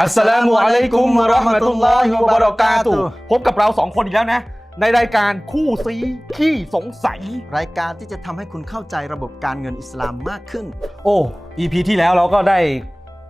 อัสสลามุอะลัยกุมวะเราะห์มะตุลลอฮิวะบะเราะกาตุฮ์พบกับเราสองคนอีกแล้วนะ ในรายการคู่ซีขี้สงสัย รายการที่จะทำให้คุณเข้าใจระบบการเงินอิสลามมากขึ้น โอ้ EP ที่แล้วเราก็ได้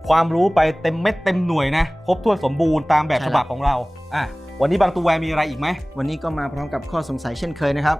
ความรู้ไปเต็มเม็ดเต็มหน่วยนะ ครบถ้วนสมบูรณ์ตามแบบใช่ฉแล้ว บับของเราอะวันนี้บางตูแวร์มีอะไรอีกไหม วันนี้ก็มาพร้อมกับข้อสงสัยเช่นเคยนะครับ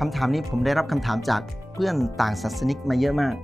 คำถามนี้ผมได้รับคำถามจากเพื่อนต่างศาสนิกมาเยอะมาก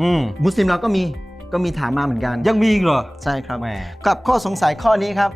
อืม มุสลิมเราก็มี ก็มีถามมาเหมือนกัน ยังมีอีกเหรอ ใช่ครับแหมกับข้อสงสัยข้อนี้ครับ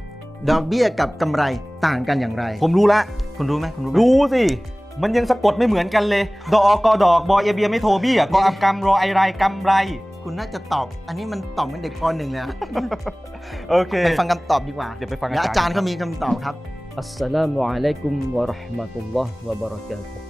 ดอกเบี้ยกับกำไรต่างกันอย่างไร ผมรู้ละ คุณรู้ไหมคุณรู้ไหมรู้สิ มันยังสะกดไม่เหมือนกันเลย ดอกกอดอกบอเอเบียไม่โทเบี้ยกออับกำรอไอไรกำไร คุณน่าจะตอบ อันนี้มันตอบเหมือนเด็กปหนึ่งเลยอะโอเค ไปฟังคำตอบดีกว่าเดี๋ยวไปฟังเดี๋ยวอาจารย์เขามีคำตอบครับอัสสลามุอะลัยกุมวะเราะห์มะตุลลอฮ์วะบะเราะกาตุฮ์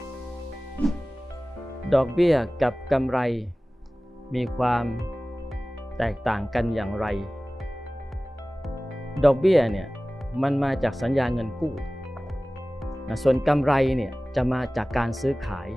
ดอกเบี้ยกับกำไร มีความ แตกต่างกันอย่างไร ดอกเบี้ยเนี่ยมันมาจากสัญญาเงินกู้ ส่วนกำไรเนี่ยจะมาจากการซื้อขาย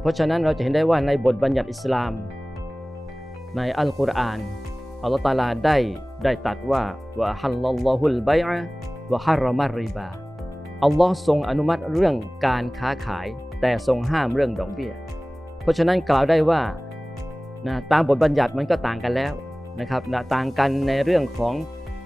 เพราะฉะนั้นเราจะเห็นได้ว่าในบทบัญญัติอิสลาม ในอัลกุรอานอัลลอฮฺตาลาได้ได้ตัดว่าวะฮัลลัลลอฮุลบัยอะวะฮารมัรริบาอัลลอฮ์ทรงอนุมัติเรื่องการค้าขาย แต่ทรงห้ามเรื่องดอกเบี้ย เพราะฉะนั้นกล่าวได้ว่า นะตามบทบัญญัติมันก็ต่างกันแล้วนะครับนะต่างกันในเรื่องของ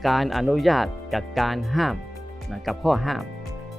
การอนุญาตกับการห้ามนะกับข้อห้าม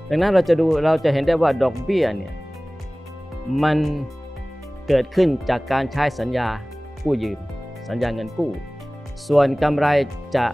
ดังนั้นเราจะดูเราจะเห็นได้ว่าดอกเบี้ยเนี่ยมันเกิดขึ้นจากการใช้สัญญากู้ยืม สัญญาเงินกู้ ส่วนกำไรจะ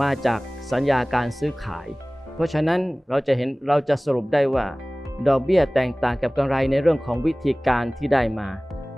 มาจากสัญญาการซื้อขาย เพราะฉะนั้นเราจะเห็นเราจะสรุปได้ว่า ดอกเบี้ยแตกต่างกับกำไรในเรื่องของวิธีการที่ได้มา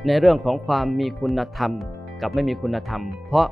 ในเรื่องของความมีคุณธรรมกับไม่มีคุณธรรม เพราะ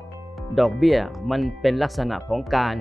ดอกเบี้ยมันเป็นลักษณะของการ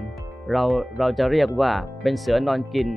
เราเราจะเรียกว่าเป็นเสือนอนกิน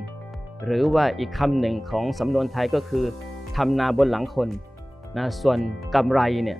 หรือว่าอีกคำหนึ่งของสำนวนไทยก็คือทำนาบนหลังคนนะส่วนกำไรเนี่ย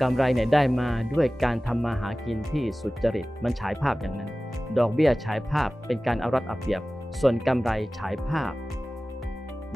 กำไรเนี่ยได้มาด้วยการทำมาหากินที่สุจริตมันฉายภาพอย่างนั้น ดอกเบี้ยฉายภาพเป็นการเอารัดเอาเปรียบ ส่วนกำไรฉายภาพ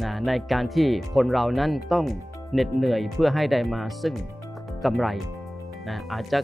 นะในการที่คนเรานั้นต้อง เหน็ดเหนื่อยเพื่อให้ได้มาซึ่งกำไรนะอาจจะ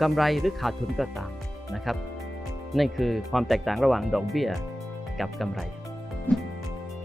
กำไรหรือขาดทุนก็ตามนะครับ นั่นคือความแตกต่างระหว่างดอกเบี้ยกับกำไร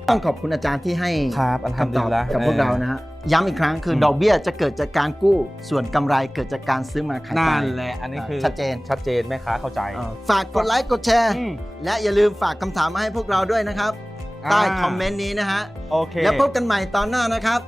ต้องขอบคุณอาจารย์ที่ให้ครับอัลฮัมคำดุตอบลิลละกับพวกเรานะฮะย้ำอีกครั้งคืออมดอกเบี้ยจะเกิดจากการกู้ส่วนกำไรเกิดจากการซื้อมาขายนั่ไปนแหละอันนี้คือชัดเจนชัดเจนแม่ค้าเข้าใจเอ่อฝากกดไลค์กดแชร์ อืม และอย่าลืมฝากคำถามมาให้พวกเราด้วยนะครับอ่าใต้คอมเมนต์นี้นะฮะ โอเค แล้วพบกันใหม่ตอนหน้านะครับ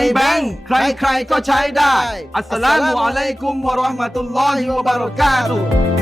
iBank ใครใครก็ใช้ได้ อัสสลามุอะลัยกุมวะเราะห์มะตุลลอฮิวะบะเราะกาตุฮ์